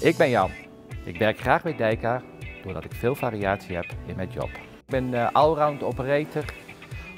Ik ben Jan. Ik werk graag bij Dijka doordat ik veel variatie heb in mijn job. Ik ben uh, allround operator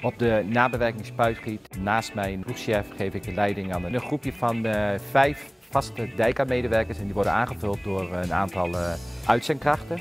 op de nabewerking spuitgiet. Naast mijn ploegchef geef ik de leiding aan een groepje van uh, vijf vaste Dijka-medewerkers en die worden aangevuld door een aantal uh, uitzendkrachten.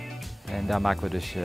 En daar maken we dus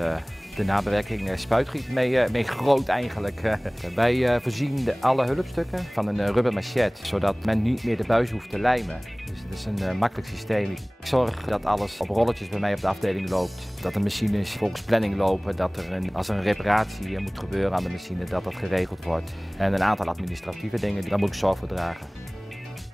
de nabewerking spuitgiet mee, mee groot eigenlijk. Wij voorzien de, alle hulpstukken van een rubber machette, zodat men niet meer de buis hoeft te lijmen. Dus het is een makkelijk systeem. Ik zorg dat alles op rolletjes bij mij op de afdeling loopt. Dat de machines volgens planning lopen, dat er een, als er een reparatie moet gebeuren aan de machine, dat dat geregeld wordt. En een aantal administratieve dingen, daar moet ik zorg voor dragen.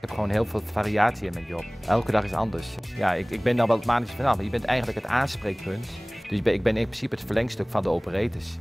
Ik heb gewoon heel veel variatie in mijn job. Elke dag is anders. Ja, ik, ik ben dan wel het manisch vanaf, maar je bent eigenlijk het aanspreekpunt. Dus ik ben, in principe het verlengstuk van de operators.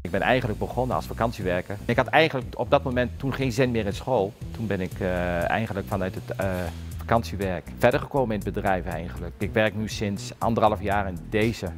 Ik ben eigenlijk begonnen als vakantiewerker. Ik had eigenlijk op dat moment toen geen zin meer in school. Toen ben ik uh, eigenlijk vanuit het uh, vakantiewerk verder gekomen in het bedrijf eigenlijk. Ik werk nu sinds anderhalf jaar in deze,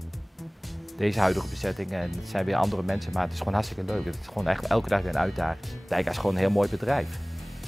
deze huidige bezetting en het zijn weer andere mensen, maar het is gewoon hartstikke leuk. Het is gewoon echt elke dag weer een uitdaging. Dijka is gewoon een heel mooi bedrijf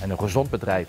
en een gezond bedrijf.